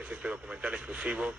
es este documental exclusivo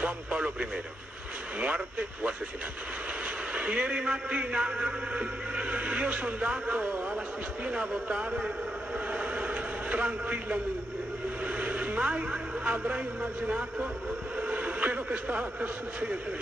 Juan Pablo I, muerte o asesinato. Ieri mattina io sono andato alla Sistina a votare tranquillamente. Mai avrei immaginato quello che stava per succedere.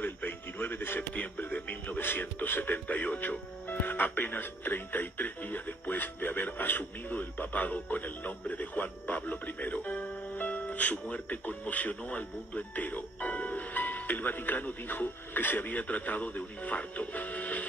Del 29 de septiembre de 1978, apenas 33 días después de haber asumido el papado con el nombre de Juan Pablo I. Su muerte conmocionó al mundo entero. El Vaticano dijo que se había tratado de un infarto,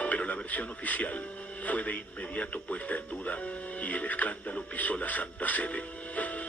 pero la versión oficial fue de inmediato puesta en duda y el escándalo pisó la Santa Sede.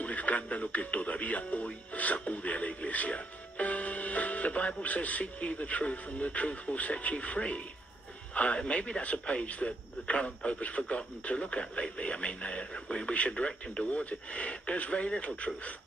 Un escándalo que todavía hoy sacude a la Iglesia. The Bible says, seek ye the truth and the truth will set you free. Uh, maybe that's a page that the current Pope has forgotten to look at lately. I mean, uh, we, we should direct him towards it. There's very little truth.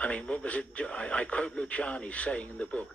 I mean, what was it? I, I quote Luciani saying in the book,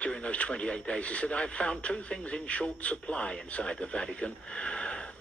during those 28 days, he said, I've found two things in short supply inside the Vatican.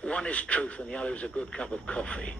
One is truth and the other is a good cup of coffee.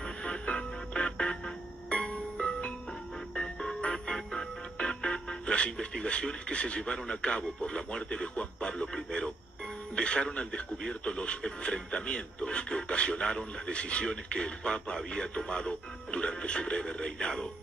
Las investigaciones que se llevaron a cabo por la muerte de Juan Pablo I dejaron al descubierto los enfrentamientos que ocasionaron las decisiones que el Papa había tomado durante su breve reinado.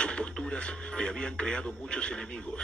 Sus posturas le habían creado muchos enemigos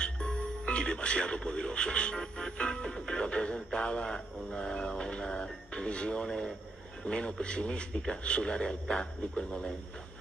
y demasiado poderosos. rappresentava una, una visione meno pessimistica sulla realtà di quel momento.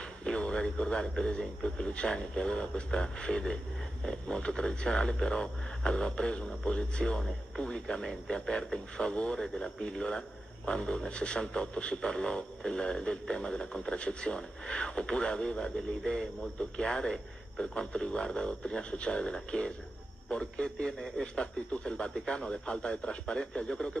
Io vorrei ricordare per esempio che Luciani, che aveva questa fede eh, molto tradizionale, però aveva preso una posizione pubblicamente aperta in favore della pillola quando nel 68 si parlò del, del tema della contraccezione, oppure aveva delle idee molto chiare per quanto riguarda la dottrina sociale della Chiesa. ¿Por qué tiene esta actitud el Vaticano de falta de transparencia? Yo creo que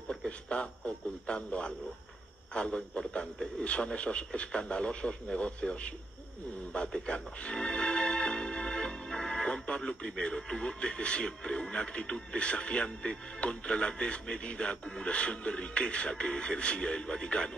porque está ocultando algo, algo importante, y son esos escandalosos negocios mm, vaticanos. Juan Pablo I tuvo desde siempre una actitud desafiante contra la desmedida acumulación de riqueza que ejercía el Vaticano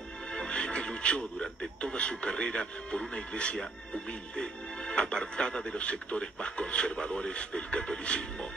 y luchó durante toda su carrera por una iglesia humilde, apartada de los sectores más conservadores del catolicismo.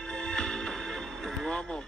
un uomo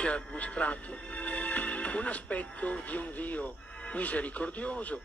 che ha mostrato un aspetto di un Dio misericordioso,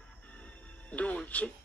dolce,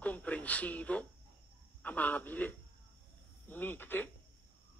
comprensivo, amabile, mite.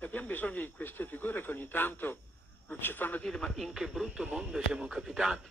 Abbiamo bisogno di queste figure che ogni tanto non ci fanno dire ma in che brutto mondo siamo capitati.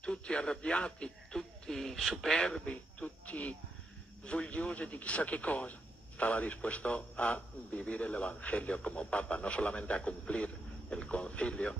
Tutti arrabbiati, tutti superbi, tutti vogliosi di chissà che cosa. Estaba dispuesto a vivir el Evangelio como Papa, no solamente a cumplir el concilio,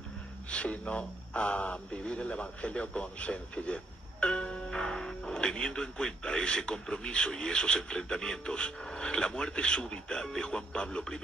sino a vivir el Evangelio con sencillez. Teniendo en cuenta ese compromiso y esos enfrentamientos, la muerte súbita de Juan Pablo I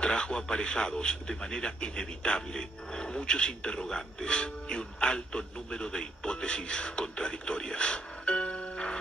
trajo aparejados de manera inevitable muchos interrogantes y un alto número de hipótesis contradictorias.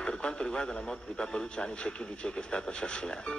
Per quanto riguarda la morte di Papa Luciani c'è chi dice che è stato assassinato,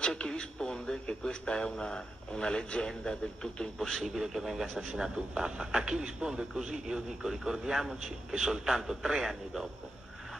c'è chi risponde che questa è una, una leggenda del tutto impossibile che venga assassinato un Papa. A chi risponde così io dico ricordiamoci che soltanto tre anni dopo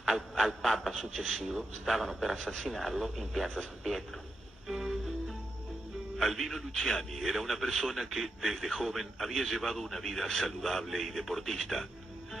al, Papa successivo stavano per assassinarlo in piazza San Pietro. Albino Luciani era una persona que desde joven había llevado una vida saludable y deportista.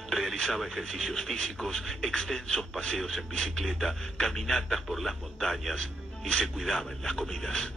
Realizaba ejercicios físicos, extensos paseos en bicicleta, caminatas por las montañas y se cuidaba en las comidas.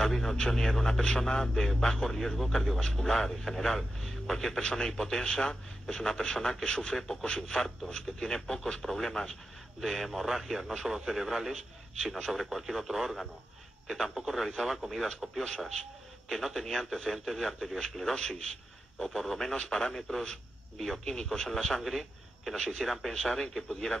Albino Luciani era una persona de bajo riesgo cardiovascular en general. Cualquier persona hipotensa es una persona que sufre pocos infartos, que tiene pocos problemas de hemorragias, no solo cerebrales, sino sobre cualquier otro órgano, que tampoco realizaba comidas copiosas, que no tenía antecedentes de arteriosclerosis, o por lo menos parámetros bioquímicos en la sangre que nos hicieran pensar en que pudiera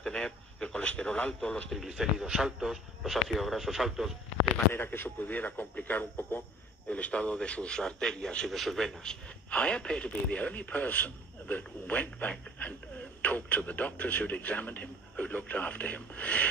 tener el colesterol alto, los triglicéridos altos, los ácidos grasos altos, de manera que eso pudiera complicar un poco el estado de sus arterias y de sus venas. I appear to be the only person that went back and uh, talked to the doctors who'd examined him, who'd looked after him,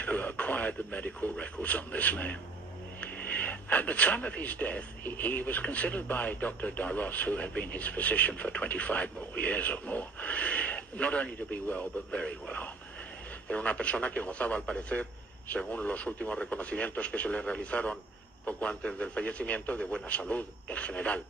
who acquired the medical records on this man. At the time of his death, he, he was considered by Dr. Daros, who had been his physician for 25 more years or more, not only to be well, but very well. Era una persona que gozaba, al parecer, según los últimos reconocimientos que se le realizaron poco antes del fallecimiento, de buena salud en general.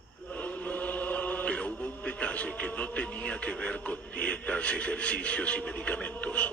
Pero hubo un detalle que no tenía que ver con dietas, ejercicios y medicamentos.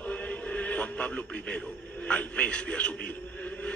Juan Pablo I, al mes de asumir,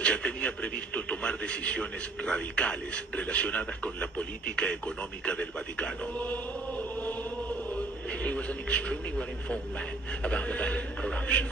ya tenía previsto tomar decisiones radicales relacionadas con la política económica del Vaticano. He was an extremely well-informed man about the Vatican corruption.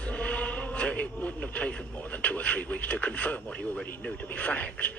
So it wouldn't have taken more than two or three weeks to confirm what he already knew to be fact,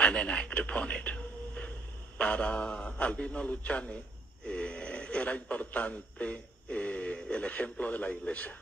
and then act upon it. Para Albino Luciani eh, era importante eh, el ejemplo de la Iglesia.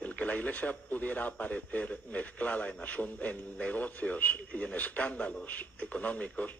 El que la Iglesia pudiera aparecer mezclada en, en negocios y en escándalos económicos,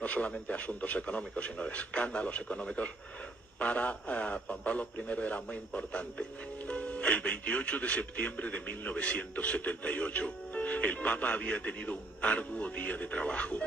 no solamente asuntos económicos, sino escándalos económicos, para uh, Juan Pablo I era muy importante. El 28 de septiembre de 1978, el Papa había tenido un arduo día de trabajo.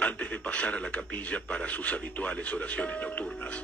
Antes de pasar a la capilla para sus habituales oraciones nocturnas,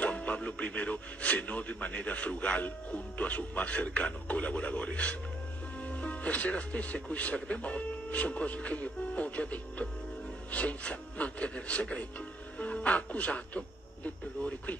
Juan Pablo I cenò de manera frugal junto a sus más cercanos colaboradores. La sera stessa in cui sarebbe morto, sono cose che io ho già detto, senza mantenere segreti, ha accusato dei dolori qui,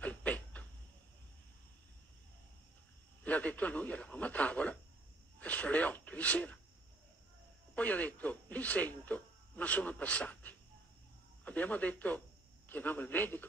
al petto. L'ha detto a noi, eravamo a tavola, verso le 8 di sera. Poi ha detto, li sento, ma sono passati. Abbiamo detto, chiamiamo il medico.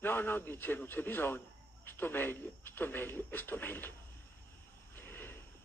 No, no, dice, non c'è bisogno, sto meglio, sto meglio e sto meglio.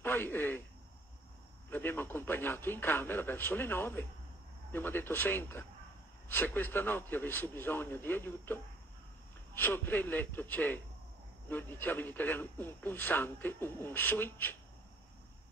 Poi eh, l'abbiamo accompagnato in camera verso le 9, abbiamo detto, senta, se questa notte avesse bisogno di aiuto, sopra il letto c'è, noi diciamo in italiano, un pulsante, un, un switch.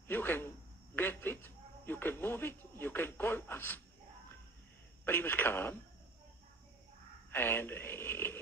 You can get it, you can move it, you can call us. But he was calm. And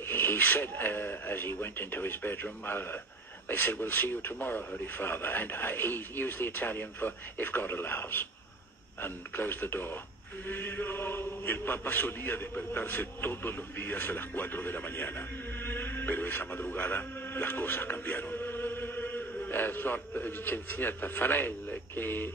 he said, uh, as he went into his bedroom, uh, they said, we'll see you tomorrow, Holy Father. And uh, he used the Italian for, if God allows, and closed the door. El Papa solía despertarse todos los días a las 4 de la mañana, pero esa madrugada las cosas cambiaron. La sorta Vicenzina Taffarel che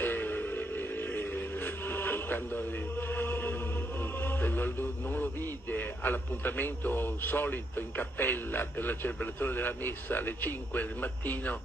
eh, quando non lo vide all'appuntamento solito in cappella per la celebrazione della messa alle 5 del mattino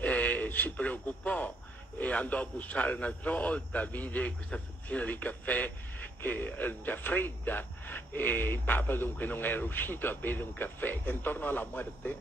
eh, si preoccupò e andò a bussare un'altra volta, vide questa tazzina di caffè che era già fredda e il Papa dunque non era riuscito a bere un caffè. Intorno alla muerte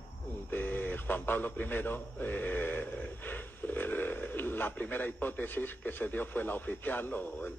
di Juan Pablo I, eh, eh, la primera hipótesis que se dio fue la oficial o el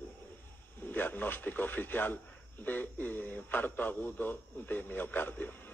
diagnóstico oficial de infarto agudo de miocardio.